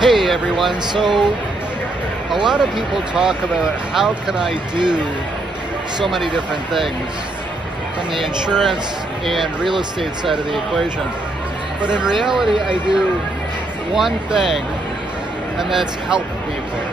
Hey everyone, so a lot of people talk about how can I do so many different things from the insurance and real estate side of the equation. But in reality, I do one thing, and that's help people.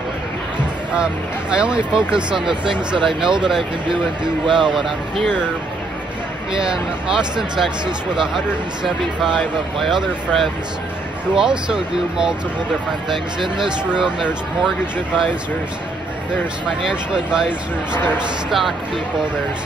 Um, I only focus on the things that I know that I can do and do well, and I'm here in Austin, Texas with 175 of my other friends who also do multiple different things. In this room, there's mortgage advisors, there's financial advisors, there's stock people, there's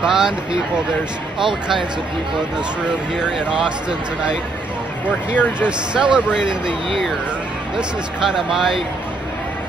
bond people, there's all kinds of people in this room here in Austin tonight. We're here just celebrating the year. This is kind of my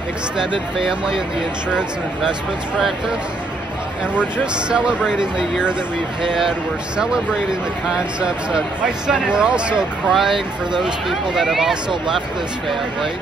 extended family in the insurance and investments practice and we're just celebrating the year that we've had. We're celebrating the concepts, of, and we're also crying for those people that have also left this family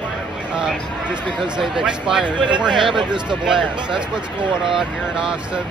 um, just because they've expired. And we're having just a blast. That's what's going on here in Austin.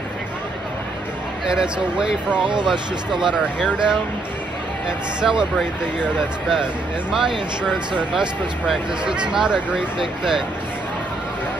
And it's a way for all of us just to let our hair down and celebrate the year that's been. In my insurance and investments practice, it's not a great big thing.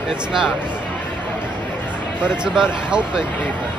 It's not but it's about helping people.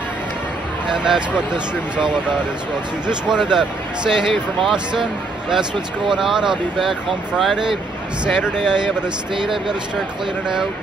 And that's what this room is all about as well. So just wanted to say hey from Austin. That's what's going on. I'll be back home Friday. Saturday I have an estate I've got to start cleaning out.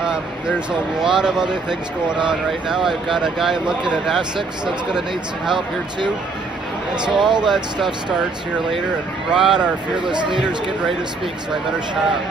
Um, there's a lot of other things going on right now. I've got a guy looking at Essex that's going to need some help here too. And so all that stuff starts here later. And Rod, our fearless leader, is getting ready to speak, so I better shut up.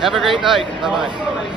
Have a great night. Bye bye.